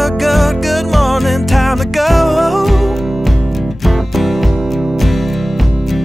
Another good, good morning, time to go.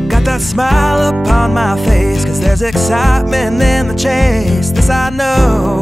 Got that smile upon my face, cause there's excitement in the chase. This I know.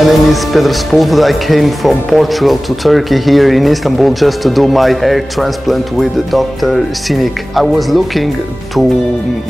My name is Pedro Sepulveda. I came from Portugal to Turkey here in Istanbul just to do my hair transplant with Dr. Cinik. I was looking to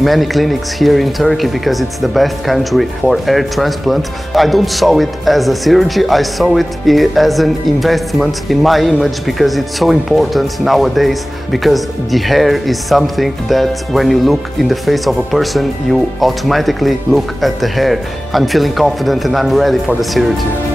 many clinics here in Turkey because it's the best country for hair transplant. I don't saw it as a surgery, I saw it as an investment in my image because it's so important nowadays because the hair is something that when you look in the face of a person, you automatically look at the hair. I'm feeling confident and I'm ready for the surgery. Yeah.